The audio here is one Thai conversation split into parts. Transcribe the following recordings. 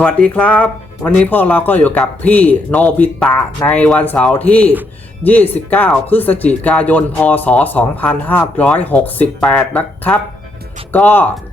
สวัสดีครับ วันนี้พวกเราก็อยู่กับพี่โนบิตะในวันเสาร์ที่ 29 พฤศจิกายน พศ 2568 นะครับ ก็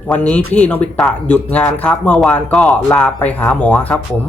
วันนี้พี่โนบิตะหยุดงานครับ เมื่อวานก็ลาไปหาหมอครับผม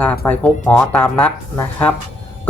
ลาไปพบหมอตามนัดนะครับ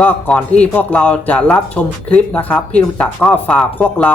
ก็ก่อนที่พวกเราจะรับชมคลิปนะครับ พี่โนบิตะก็ฝากพวกเรา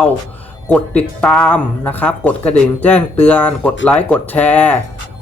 กดติดตามนะครับ กดกระดิ่งแจ้งเตือน กดไลค์กดแชร์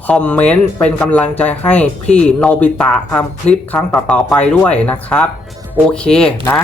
คอมเมนต์เป็นกำลังใจให้พี่โนบิตะทำคลิปครั้งต่อๆไปด้วยนะครับ โอเคนะ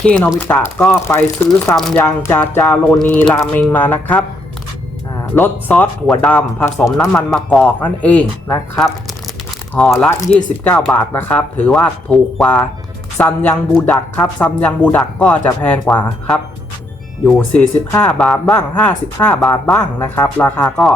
พี่โนบิตะก็ไปซื้อซัมยังจาจาโรนีราเมงมานะครับอ่ารสซอสถั่วดำผสมน้ำมันมะกอกนั่นเองนะครับห่อละ 29 บาทนะครับ ถือว่าถูกกว่าซัมยังบูดักครับซัมยังบูดักก็จะแพงกว่าครับ อยู่ 45 บาทบ้าง 55 บาทบ้างนะครับ ราคาก็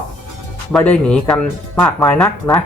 ไม่ได้หนีกันมากมายนักนะ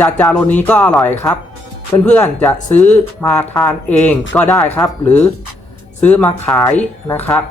จาจาโรนี้ก็อร่อยครับ เพื่อนๆจะซื้อมาทานเองก็ได้ครับ หรือซื้อมาขายนะครับ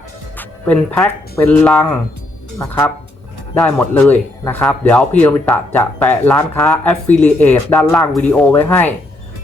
เป็นแพ็คเป็นลังนะครับ ได้หมดเลยนะครับ เดี๋ยวพี่โรบิตะจะแปะร้านค้า Affiliate ด้านล่างวิดีโอไว้ให้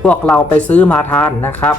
พวกเราไปซื้อมาทานนะครับ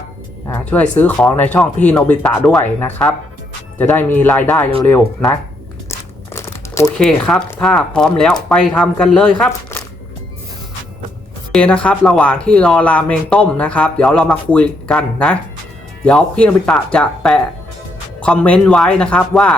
ช่วยซื้อของในช่องพี่โนบิตะด้วยนะครับ จะได้มีรายได้เร็วๆนะ โอเคครับ ถ้าพร้อมแล้วไปทำกันเลยครับโอเคนะครับ ระหว่างที่รอราเมงต้มนะครับ เดี๋ยวเรามาคุยกันนะ เดี๋ยวพี่นบิตะจะแปะคอมเมนต์ไว้นะครับว่า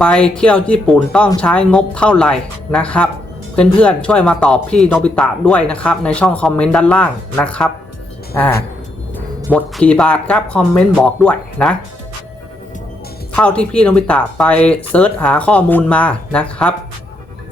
ไปเที่ยวญี่ปุ่นต้องใช้งบเท่าไหร่นะครับ เพื่อนๆช่วยมาตอบพี่โนบิตะด้วยนะครับ ในช่องคอมเมนต์ด้านล่างนะครับอ่าหมดกี่บาทครับคอมเมนต์บอกด้วยนะ ท่าที่พี่นบิตะไปเซิร์ชหาข้อมูลมานะครับ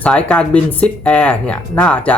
สายการบินซิปแอร์เนี่ย น่าจะ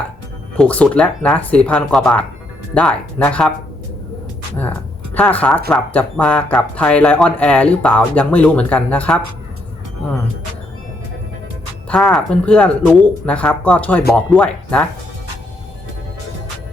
ถูกสุดแล้วนะ 4,000 กว่าบาทได้นะครับ ถ้าขากลับจะมากับไทยไลออนแอร์หรือเปล่ายังไม่รู้เหมือนกันนะครับถ้าเพื่อนๆรู้นะครับก็ช่วยบอกด้วยนะ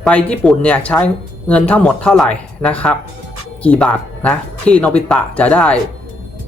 ไปญี่ปุ่นเนี่ยใช้เงินทั้งหมดเท่าไหร่นะครับ กี่บาทนะที่โนบิตะจะได้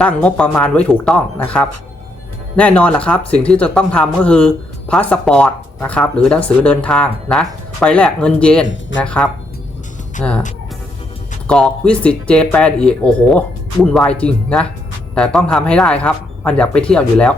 ตั้งงบประมาณไว้ถูกต้องนะครับ แน่นอนแหละครับ สิ่งที่จะต้องทำก็คือพาสปอร์ตนะครับหรือหนังสือเดินทางนะไปแลกเงินเยนนะครับกรอกวิสิตเจแปนอีกโอ้โหวุ่นวายจริงนะแต่ต้องทำให้ได้ครับ มันอยากไปเที่ยวอยู่แล้ว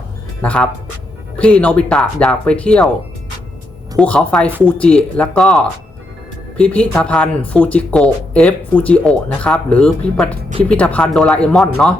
นะครับ พี่โนบิตะอยากไปเที่ยวภูเขาไฟฟูจิแล้วก็พิพิธภัณฑ์ฟูจิโกะเอฟฟูจิโอนะครับหรือพิพิธภัณฑ์โดราเอมอนเนาะ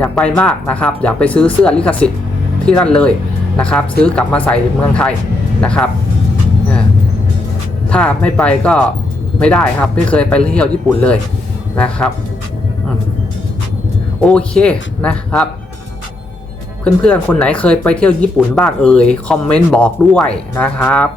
อยากไปมากนะครับ อยากไปซื้อเสื้อลิขสิทธิ์ที่นั่นเลยนะครับ ซื้อกลับมาใส่เมืองไทยนะครับถ้าไม่ไปก็ไม่ได้ครับ ไม่เคยไปเที่ยวญี่ปุ่นเลยนะครับอโอเคนะครับ เพื่อนๆ คนไหนเคยไปเที่ยวญี่ปุ่นบ้างเอ่ยคอมเมนต์บอกด้วยนะครับ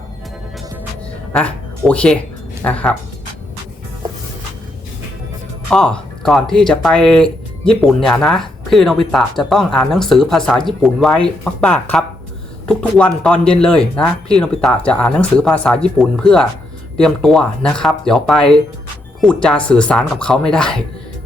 อะโอเคนะครับอ้อก่อนที่จะไป ญี่ปุ่นเนี่ยนะพี่โนบิตะจะต้องอ่านหนังสือภาษาญี่ปุ่นไว้มากๆครับ ทุกๆวันตอนเย็นเลยนะพี่โนบิตะจะอ่านหนังสือภาษาญี่ปุ่นเพื่อเตรียมตัวนะครับ เดี๋ยวไปพูดจาสื่อสารกับเขาไม่ได้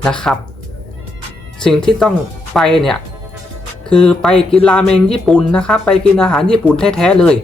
นะครับ สิ่งที่ต้องไปเนี่ยคือไปกินราเมงญี่ปุ่นนะครับ ไปกินอาหารญี่ปุ่นแท้ๆเลย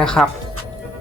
นะครับ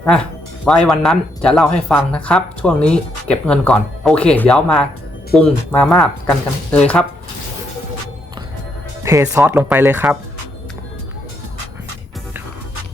อะไว้วันนั้นจะเล่าให้ฟังนะครับ ช่วงนี้เก็บเงินก่อน โอเค เดี๋ยวมาปรุงมาม่ากันกันเลยครับ เทซอสลงไปเลยครับ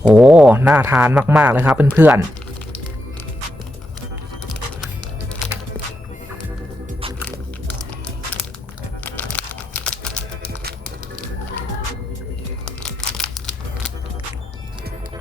โอ้ น่าทานมาก ๆ เลยครับเพื่อนๆ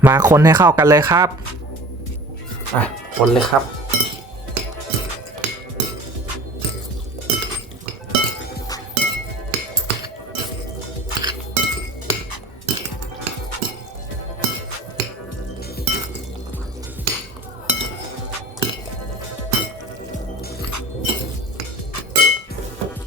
มาคนให้เข้ากันเลยครับ อะ คนเลยครับ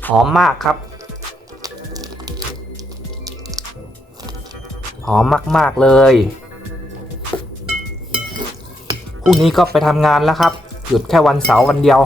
หอมมากครับ หอมมาก ๆ เลยพรุ่งนี้ก็ไปทำงานแล้วครับ หยุดแค่วันเสาร์วันเดียว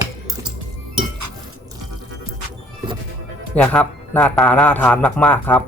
เนี่ยครับ หน้าตาน่าทานมาก ๆ ครับ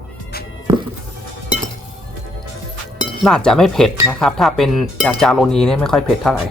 น่าจะไม่เผ็ดนะครับ ถ้าเป็นยาจาโรนีเนี่ยไม่ค่อยเผ็ดเท่าไหร่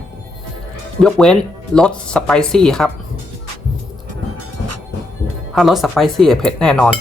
ยกเว้นรสสไปซี่ครับ ถ้ารสสไปซี่เผ็ดแน่นอน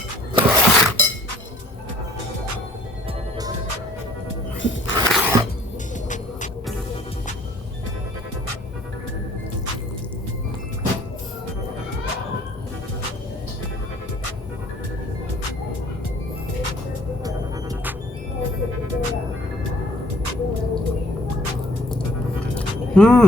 อืม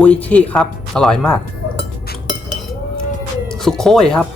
อุยชิครับ อร่อยมาก สุโคยครับ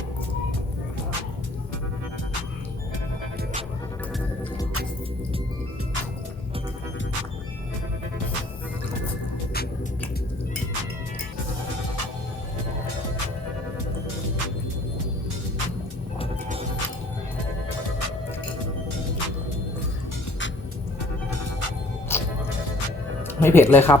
ไม่เผ็ดเลยครับ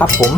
ครับผม